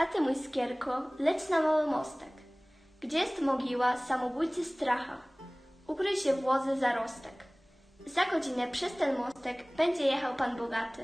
A ty, mój skierko, leć na mały mostek. Gdzie jest mogiła samobójcy stracha? Ukryj się w łozy zarostek. Za godzinę przez ten mostek będzie jechał pan bogaty,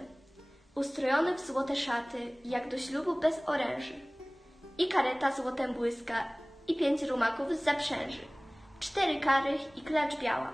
ustrojony w złote szaty, jak do ślubu bez oręży. I kareta złotem błyska, i pięć rumaków z zaprzęży, cztery karych i klacz biała.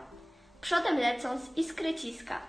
Przodem lecąc iskry ciska,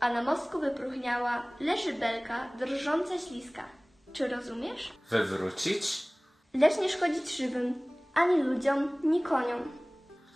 a na mostku wypróchniała leży belka, drżąca śliska. Czy rozumiesz? Wywrócić? Lecz nie szkodzić żywym, ani ludziom, ni koniom.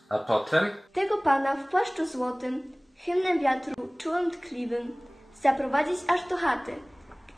A potem? Tego pana w płaszczu złotym, hymnem wiatru czułym tkliwym, zaprowadzić aż do chaty,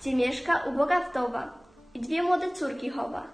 gdzie mieszka uboga wdowa i dwie młode córki chowa.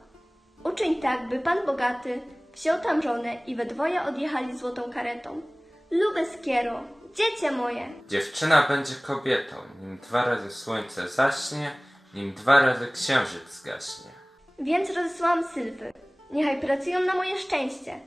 Uczyń tak, by pan bogaty wziął tam żonę i we dwoje odjechali złotą karetą. Lube skiero, dziecię moje! Dziewczyna będzie kobietą, nim dwa razy słońce zaśnie, nim dwa razy księżyc zgaśnie. Więc rozesłałam sylfy. Niechaj pracują na moje szczęście.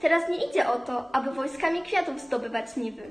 Teraz nie idzie o to, aby wojskami kwiatów zdobywać niwy.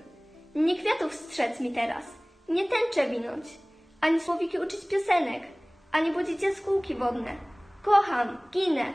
Nie kwiatów strzec mi teraz, nie tęcze winąć, ani słowiki uczyć piosenek, ani budzić jaskółki wodne. Kocham, ginę.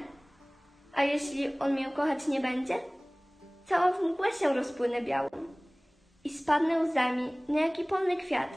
A jeśli on mnie kochać nie będzie? Cała w mgłę się rozpłynę białą i spadnę łzami na jaki polny kwiat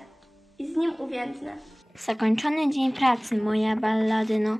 i z nim uwiędnę. Zakończony dzień pracy, moja balladyno.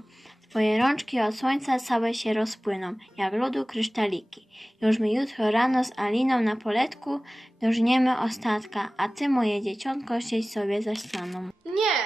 Twoje rączki od słońca całe się rozpłyną, jak lodu kryształiki. Już my jutro rano z Aliną na poletku dożniemy ostatka, a ty, moje dzieciątko, siedź sobie za ścianą. Nie,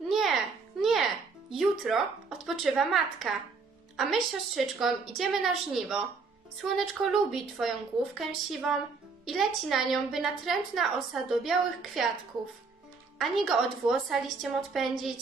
nie, nie. Jutro odpoczywa matka, a my z siostrzyczką idziemy na żniwo. Słoneczko lubi twoją główkę siwą i leci na nią, by natrętna osa do białych kwiatków. Ani go od włosa liściem odpędzić,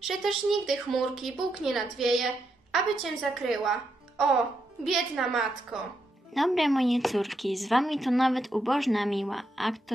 że też nigdy chmurki Bóg nie nadwieje, aby cię zakryła. O, biedna matko! Dobre moje córki, z wami to nawet ubożna miła, a kto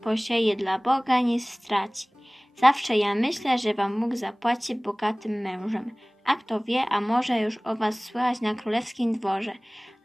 posieje dla Boga nie straci. Zawsze ja myślę, że wam Bóg zapłaci bogatym mężem. A kto wie, a może już o was słychać na królewskim dworze.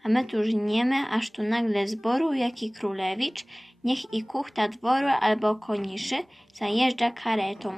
A my tu żniemy, aż tu nagle zboru, jaki królewicz, niech i kuchta dworu albo koniszy, zajeżdża karetą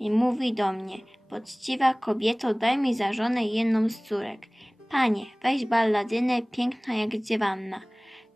i mówi do mnie, poczciwa kobieto, daj mi za żonę jedną z córek. Panie, weź balladynę, piękna jak dziewanna.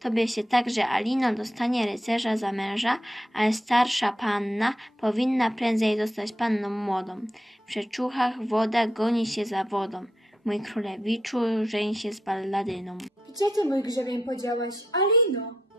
Tobie się także Alino dostanie rycerza za męża, ale starsza panna powinna prędzej zostać panną młodą. W przeczuchach woda goni się za wodą. Mój królewiczu żeń się z balladyną. Gdzie ty mój grzebień podziałaś? Alino!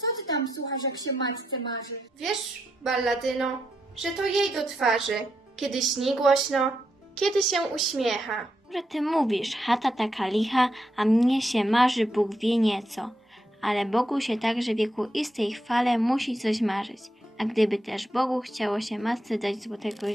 Co ty tam słuchasz, jak się matce marzy? Wiesz, balladyno, że to jej do twarzy, kiedy śni głośno, kiedy się uśmiecha. Że ty mówisz, chata taka licha, a mnie się marzy Bóg wie nieco. Ale Bogu się także wiekuistej chwale musi coś marzyć. A gdyby też Bogu chciało się matce dać złotego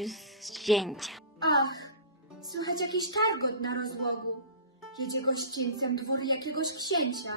zdjęcia. Ach, słychać jakiś targot na rozłogu. Jedzie gościńcem dwór jakiegoś księcia.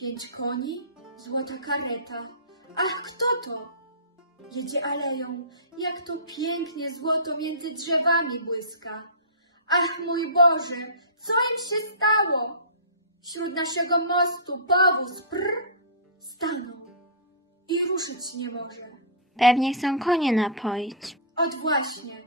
Pięć koni, złota kareta. Ach, kto to? Jedzie aleją, jak to pięknie złoto między drzewami błyska. Ach, mój Boże, co im się stało? Wśród naszego mostu powóz prr stanął i ruszyć nie może. Pewnie chcą konie napoić. Ot właśnie,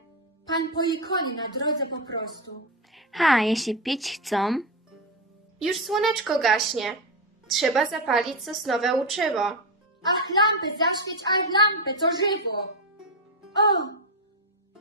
pan poje konie na drodze po prostu. Ha, jeśli pić chcą, Już słoneczko gaśnie. Trzeba zapalić sosnowe uczywo. Ach, lampę zaświeć, ach, lampę, co żywo. O,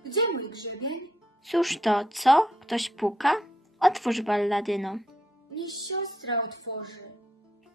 gdzie mój grzebień? cóż to, co? Ktoś puka? Otwórz balladyno. Niech siostra otworzy.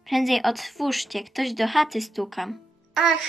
Prędzej otwórzcie, ktoś do chaty stuka. Ach,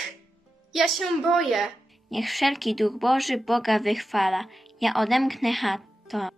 ja się boję. Niech wszelki duch Boży Boga wychwala. Ja odemknę chatę.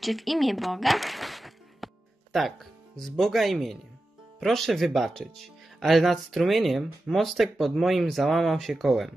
Czy w imię Boga? Tak, z Boga imieniem. Proszę wybaczyć, ale nad strumieniem mostek pod moim załamał się kołem.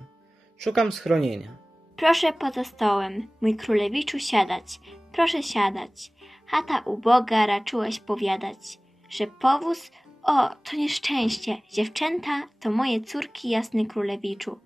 Szukam schronienia. Proszę poza stołem, mój królewiczu siadać. Proszę siadać. Chata uboga raczyłeś powiadać, że powóz, o, to nieszczęście. Dziewczęta to moje córki, jasny królewiczu.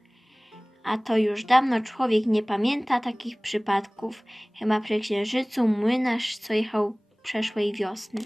A to już dawno człowiek nie pamięta takich przypadków. Chyba przy księżycu młynarz, co jechał przeszłej wiosny.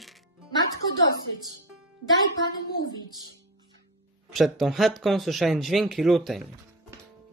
Matko, dosyć. Daj panu mówić. Przed tą chatką słyszałem dźwięki luteń.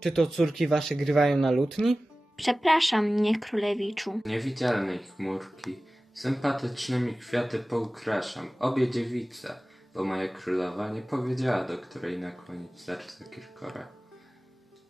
Czy to córki wasze grywają na lutni? Przepraszam mnie, królewiczu. Niewidzialnej chmurki, Sympatycznymi kwiaty poukraszam obie dziewice, bo moja królowa nie powiedziała, do której nakłonić serce Kirkora.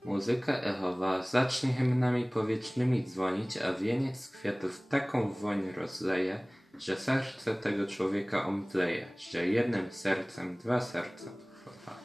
Muzyka echowa zacznie hymnami powietrznymi dzwonić, a wieniec kwiatów taką woń rozleje, że serce tego człowieka omdleje, że jednym sercem dwa serca pochwala.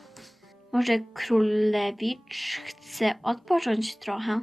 Może królewicz chce odpocząć trochę?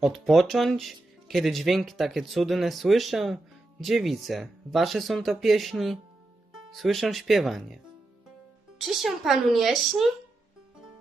Odpocząć, kiedy dźwięki takie cudne słyszę? Dziewice, wasze są to pieśni? Słyszę śpiewanie. Czy się panu nie śni?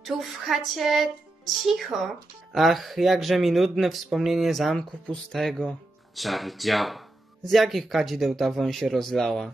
Tu w chacie cicho. Ach, jakże mi nudne wspomnienie zamku pustego. Czar działa. Z jakich kadzideł ta woń się rozlała?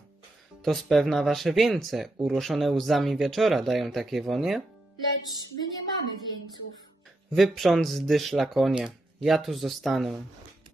To spewna wasze wieńce, uruszone łzami wieczora, dają takie wonie? Lecz my nie mamy wieńców. Wyprząc z dyszla konie, ja tu zostanę.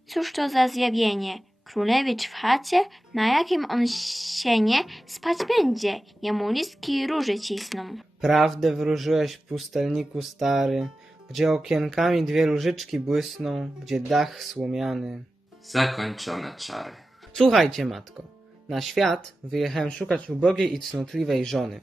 Cóż to za zjawienie? Królewicz w chacie? Na jakim on sienie spać będzie? Jemu listki róży cisną. Prawdę wróżyłeś, pustelniku stary, gdzie okienkami dwie różyczki błysną, gdzie dach słomiany. Zakończone czary. Słuchajcie, matko. Na świat wyjechałem szukać ubogiej i cnotliwej żony.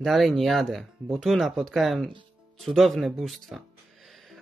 Dalej nie jadę, bo tu napotkałem cudowne bóstwa.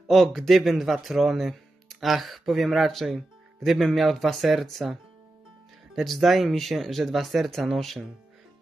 O, gdybym dwa trony. Ach, powiem raczej, gdybym miał dwa serca. Lecz zdaje mi się, że dwa serca noszę.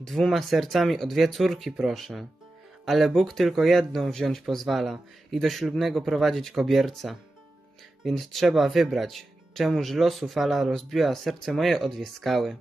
Dwoma sercami o dwie córki proszę. Ale Bóg tylko jedną wziąć pozwala i do ślubnego prowadzić kobierca. Więc trzeba wybrać, czemuż losu fala rozbiła serce moje o dwie skały.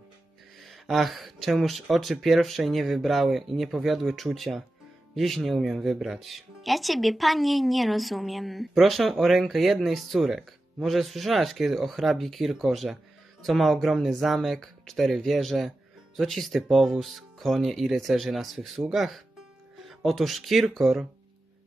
Ach, czemuż oczy pierwszej nie wybrały i nie powiodły czucia. Dziś nie umiem wybrać. Ja ciebie, panie, nie rozumiem. Proszę o rękę jednej z córek. Może słyszałaś kiedy o hrabi Kirkorze, co ma ogromny zamek, cztery wieże, złocisty powóz, konie i rycerzy na swych sługach? Otóż Kirkor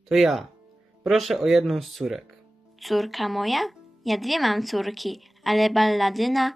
to ja. Proszę o jedną z córek. Córka moja? Ja dwie mam córki, ale balladyna.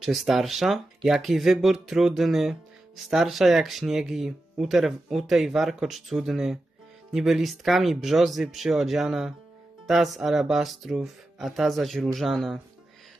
Czy starsza? Jaki wybór trudny, starsza jak śniegi, uter, utej warkocz cudny, niby listkami brzozy przyodziana, ta z alabastrów, a ta zaś różana.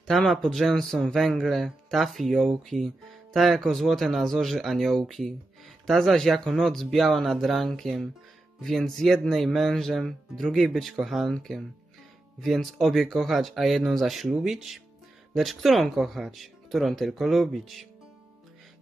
Ta ma pod rzęsą węgle, ta fiołki, ta jako złote na zorzy aniołki, ta zaś jako noc biała nad rankiem, więc jednej mężem, drugiej być kochankiem. Więc obie kochać, a jedną zaś lubić? Lecz którą kochać, którą tylko lubić?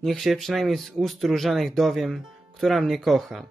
Niech się przynajmniej z ust różanych dowiem, która mnie kocha.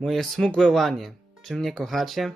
Moje smugłe łanie, czy mnie kochacie?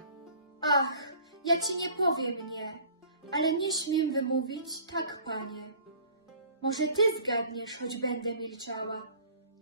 Ach, ja ci nie powiem nie, ale nie śmiem wymówić tak, panie. Może ty zgadniesz, choć będę milczała.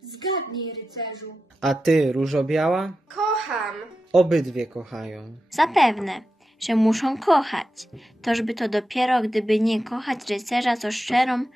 Zgadnij, rycerzu. A ty, różobiała? Kocham. Obydwie kochają. Zapewne, że muszą kochać. Tożby to dopiero, gdyby nie kochać rycerza, co szczerą,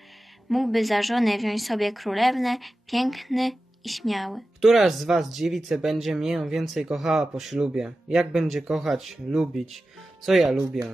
mógłby za żonę wziąć sobie królewnę, piękny i śmiały. Któraż z was, dziewice, będzie mnie więcej kochała po ślubie? Jak będzie kochać, lubić? Co ja lubię?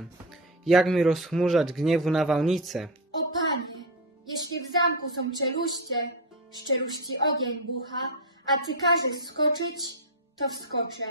Jak mi rozchmurzać gniewu nawałnicę? O panie, jeśli w zamku są czeluście, z czeluści ogień bucha, a ty każesz skoczyć, to wskoczę.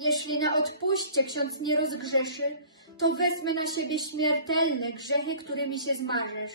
Jeśli na odpuście ksiądz nie rozgrzeszy, to wezmę na siebie śmiertelne grzechy, którymi się zmarzesz.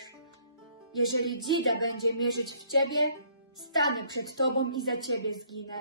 Jeżeli dzida będzie mierzyć w ciebie, stanę przed tobą i za ciebie zginę.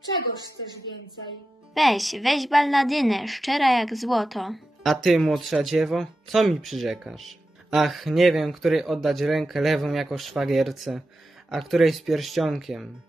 Czegoż chcesz więcej? Weź, weź balladynę, szczera jak złoto. A ty, młodsza dziewo, co mi przyrzekasz? Ach, nie wiem, której oddać rękę lewą jako szwagierce, a której z pierścionkiem.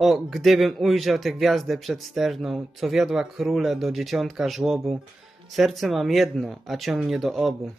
O, gdybym ujrzał tę gwiazdę przedsterną, co wiodła króle do dzieciątka żłobu, serce mam jedno, a ciągnie do obu.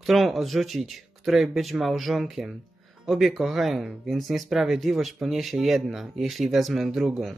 Którą odrzucić, której być małżonkiem? Obie kochają, więc niesprawiedliwość poniesie jedna, jeśli wezmę drugą.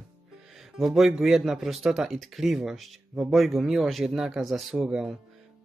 W obojgu jedna prostota i tkliwość, w obojgu miłość jednaka zasługę.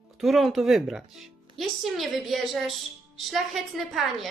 Którą tu wybrać? Jeśli mnie wybierzesz, szlachetny panie,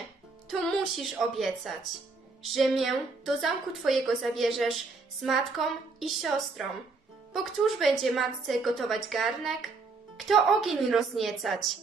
to musisz obiecać, że mię do zamku twojego zabierzesz z matką i siostrą. Bo któż będzie matce gotować garnek? Kto ogień rozniecać?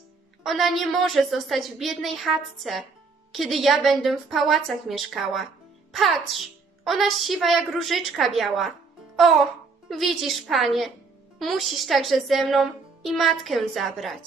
Ona nie może zostać w biednej chatce, kiedy ja będę w pałacach mieszkała. Patrz, ona siwa jak różyczka biała. O, widzisz, panie, musisz także ze mną i matkę zabrać.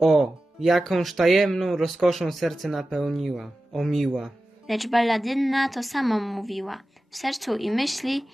O, jakąż tajemną rozkoszą serce napełniła. O miła. Lecz balladyna to samo mówiła. W sercu i myśli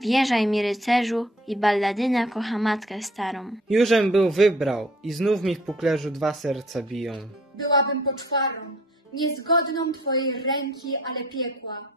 wierzaj mi rycerzu i balladyna kocha matkę starą. Jużem był wybrał i znów mi w puklerzu dwa serca biją. Byłabym poczwarą, niezgodną twojej ręki, ale piekła,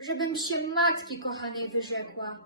żebym się matki kochanej wyrzekła.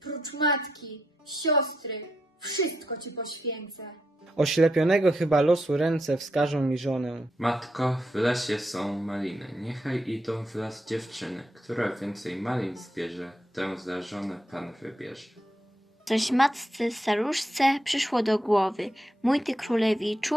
Prócz matki, siostry, wszystko ci poświęcę. Oślepionego chyba losu ręce wskażą mi żonę. Matko, w lesie są maliny. Niechaj idą w las dziewczyny. Która więcej malin zbierze, tę za żonę pan wybierze. Coś matce staruszce przyszło do głowy. Mój ty królewiczu,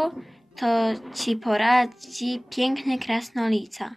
to ci poradzi piękny krasnolica.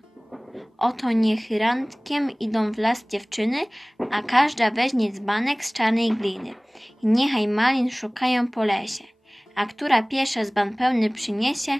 Oto niech randkiem idą w las dziewczyny, a każda weźmie dzbanek z czarnej gliny. I niechaj malin szukają po lesie. A która pierwsza dzban pełny przyniesie,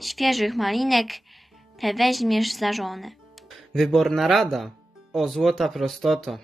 świeżych malinek, te weźmiesz za żonę. Wyborna rada, o złota prostoto.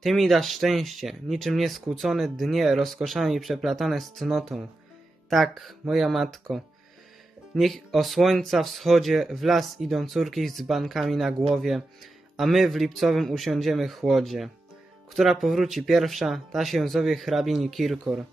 Ty mi dasz szczęście, niczym nieskłócone dnie rozkoszami przeplatane z cnotą. Tak, moja matko, niech o słońca wschodzie w las idą córki z bankami na głowie, a my w lipcowym usiądziemy chłodzie. Która powróci pierwsza, ta się zowie hrabini Kirkor.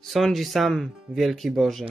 Sądzi sam, wielki Boże.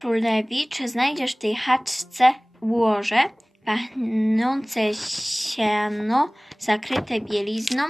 Królewicz, znajdziesz w tej chaczce łoże, pachnące siano, zakryte bielizną.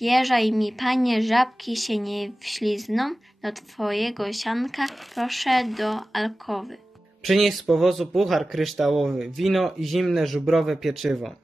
Wierzaj mi, panie, żabki się nie wślizną do twojego sianka, proszę do alkowy. Przynieś z powozu puchar kryształowy, wino i zimne żubrowe pieczywo.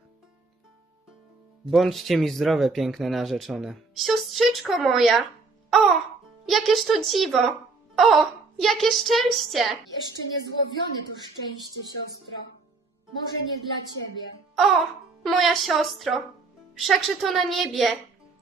Bądźcie mi zdrowe, piękne narzeczone. Siostrzyczko moja! O, jakież to dziwo! O, jakie szczęście! Jeszcze niezłowione to szczęście, siostro. Może nie dla ciebie. O, moja siostro! Wszakże to na niebie.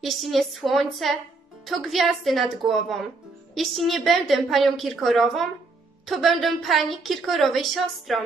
Jeśli nie słońce, to gwiazdy nad głową. Jeśli nie będę panią Kirkorową, to będę pani Kirkorowej siostrą.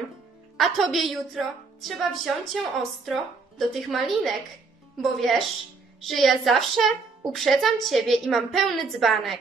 A tobie jutro trzeba wziąć ją ostro do tych malinek, bo wiesz, że ja zawsze uprzedzam ciebie i mam pełny dzbanek.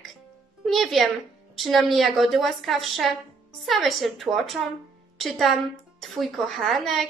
Nie wiem, czy na mnie jagody łaskawsze same się tłoczą, czy tam twój kochanek.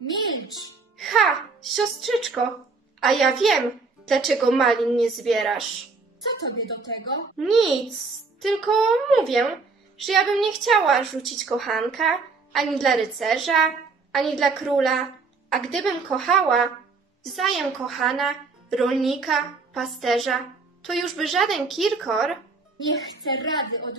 Milcz! Ha, siostrzyczko, a ja wiem, dlaczego malin nie zbierasz. Co tobie do tego? Nic, tylko mówię, że ja bym nie chciała rzucić kochanka ani dla rycerza, ani dla króla, a gdybym kochała, wzajem kochana, rolnika, pasterza, to już by żaden kirkor. Nie chcę rady od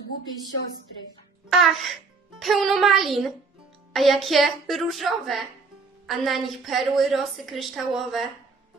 głupiej siostry. Ach, pełno malin, a jakie różowe, a na nich perły rosy kryształowe,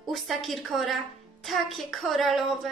usta kirkora takie koralowe,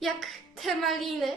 jak te maliny,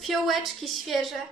fiołeczki świeże.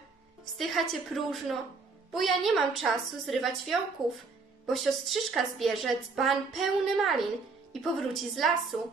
Wzdychacie próżno, bo ja nie mam czasu zrywać fiołków, bo siostrzyczka zbierze dzban pełny malin i powróci z lasu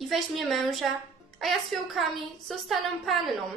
i weźmie męża, a ja z fiołkami zostanę panną.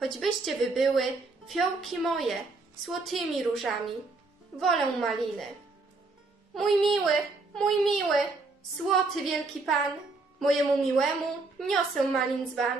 Choćbyście wy były fiołki moje, złotymi różami, wolę maliny. Mój miły, mój miły, złoty wielki pan, mojemu miłemu niosę malin dzban,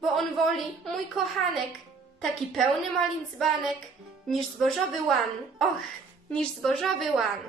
bo on woli mój kochanek, taki pełny malin dzbanek, niż zbożowy łan, och, niż zbożowy łan.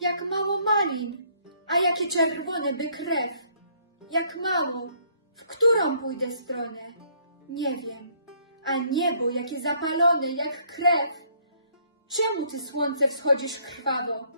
Jak mało malin, a jakie czerwone by krew. Jak mało, w którą pójdę stronę? Nie wiem. A niebo jakie zapalone, jak krew. Czemu ty słońce wschodzisz krwawo?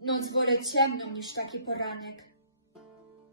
Noc wolę ciemną niż taki poranek.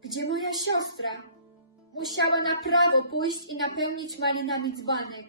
Gdzie moja siostra? Musiała na prawo pójść i napełnić malinami dzbanek,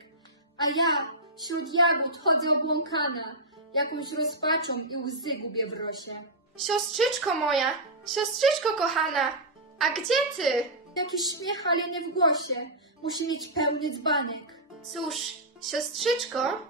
a ja wśród jagód chodzę obłąkana, jakąś rozpaczą i łzy gubię w rosie. Siostrzyczko moja, siostrzyczko kochana, a gdzie ty? Jakiś śmiech, ale nie w głosie. Musi mieć pełny dzbanek. Cóż, siostrzyczko,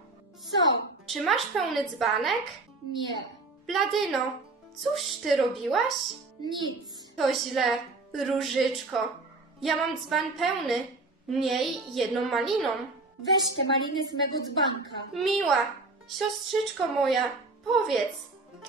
Co? czy masz pełny dzbanek? Nie. Bladyno, cóż ty robiłaś? Nic. To źle, różyczko. Ja mam dzban pełny, niej jedną maliną. Weź te maliny z mego dzbanka. Miła, siostrzyczko moja, powiedz,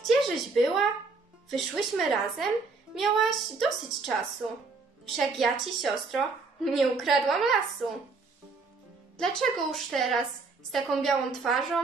gdzieżeś była? Wyszłyśmy razem, miałaś dosyć czasu. Wszak ja ci, siostro, nie ukradłam lasu. Dlaczego już teraz z taką białą twarzą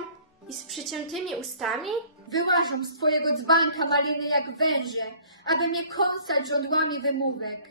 i z przyciętymi ustami? Wyłażą z twojego dzbanka maliny jak węże, aby mnie kąsać żądłami wymówek.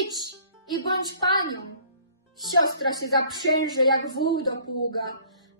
Idź i bądź panią. Siostra się zaprzęże jak wół do pługa.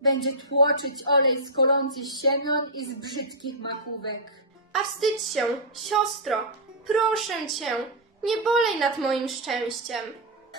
Będzie tłoczyć olej z kolących siemion i z brzydkich makówek. A wstydź się, siostro, proszę cię, nie bolej nad moim szczęściem.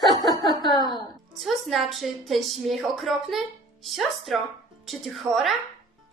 Co znaczy ten śmiech okropny? Siostro, czy ty chora?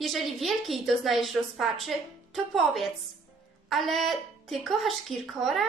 Jeżeli wielkiej doznajesz rozpaczy, to powiedz. Ale ty kochasz Kirkora?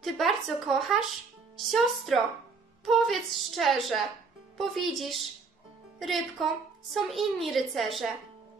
Ty bardzo kochasz? Siostro, powiedz szczerze, bo widzisz, rybko, są inni rycerze.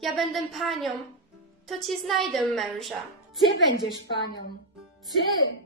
Ja będę panią, to ci znajdę męża. Ty będziesz panią. Ty.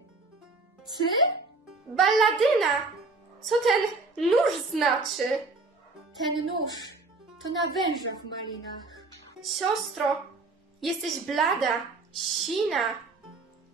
Ty? Balladyna! Co ten nóż znaczy? Ten nóż to na węża w malinach. Siostro, jesteś blada, sina.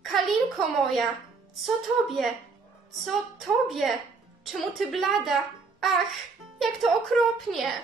Kalinko moja, co tobie? Co tobie? Czemu ty blada? Ach, jak to okropnie!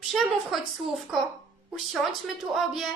Przemów choć słówko, usiądźmy tu obie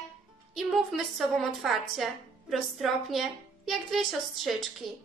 i mówmy z sobą otwarcie, roztropnie, jak dwie siostrzyczki.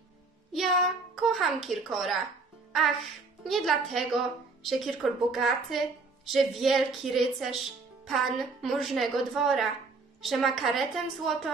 Ja kocham Kirkora. Ach, nie dlatego, że Kirkor bogaty, że wielki rycerz, pan możnego dwora, że ma karetę złotą,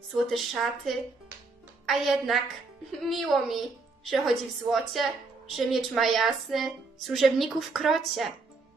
złote szaty, a jednak miło mi, że chodzi w złocie, że miecz ma jasny, służebników krocie.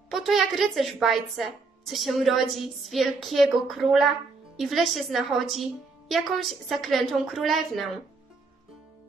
Po to jak rycerz w bajce, co się rodzi z wielkiego króla i w lesie znachodzi jakąś zaklętą królewnę.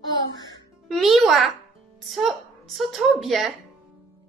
Och, Miła! Co, co tobie?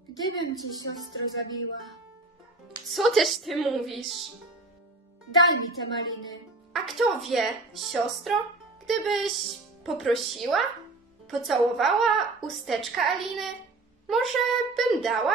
gdybym cię siostro zabiła. Co też ty mówisz? Daj mi te maliny. A kto wie, siostro, gdybyś poprosiła, pocałowała usteczka Aliny, może bym dała?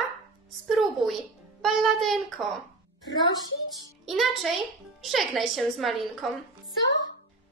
Spróbuj, balladynko. Prosić? Inaczej żegnaj się z Malinką, Co?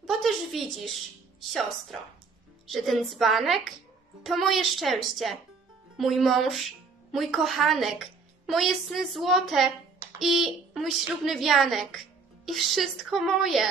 Bo też widzisz, siostro, że ten dzbanek to moje szczęście, mój mąż, mój kochanek, moje sny złote i mój ślubny wianek i wszystko moje.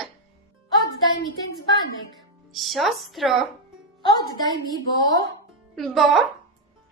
Oddaj mi ten dzbanek. Siostro, Oddaj mi, bo... bo?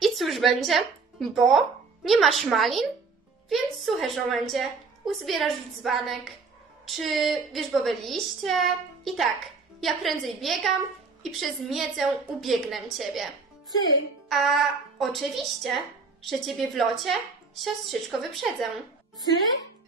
I cóż będzie? Bo? Nie masz malin? Więc suche żołędzie uzbierasz w dzbanek. Czy wierzbowe liście? I tak, ja prędzej biegam i przez miedzę ubiegnę ciebie. Ty, A oczywiście, że ciebie w locie, siostrzyczko, wyprzedzę. ty?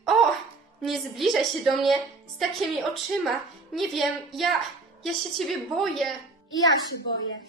O, nie zbliżaj się do mnie z takimi oczyma. Nie wiem, ja, ja się ciebie boję. Ja się boję.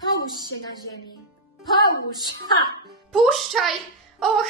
Połóż się na ziemi. Połóż! Ha! Puszczaj! Och,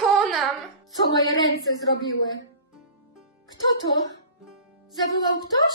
konam! Co moje ręce zrobiły? Kto to? Zawołał ktoś?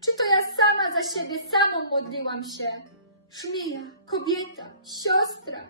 Czy to ja sama za siebie samą modliłam się? Szmija, kobieta, siostra,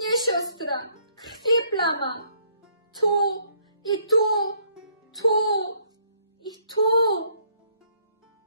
nie siostra, krwi plama. Tu i tu, tu i tu.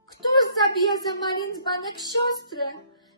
Kto zabija za malin dzbanek siostrę?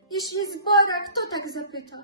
Jeśli zbora, kto tak zapyta?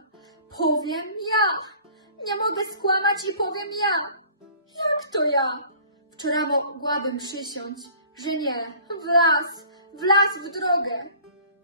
Powiem ja. Nie mogę skłamać i powiem ja. Jak to ja? Wczoraj mogłabym przysiąść, że nie. W las, w las w drogę.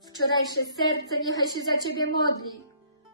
Wczorajsze serce niechaj się za ciebie modli.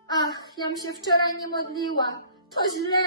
Ach, jam się wczoraj nie modliła. To źle,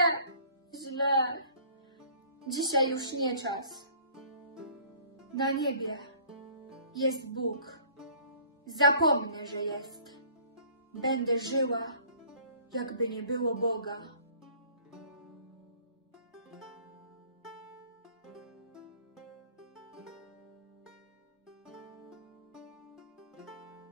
źle. Dzisiaj już nie czas. Na niebie jest Bóg. Zapomnę, że jest. Będę żyła, jakby nie było Boga.